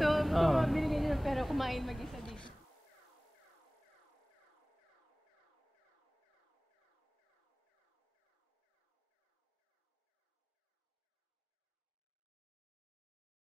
dito. Gusto mo, binigyan niyo ng pera kumain mag-isa dito.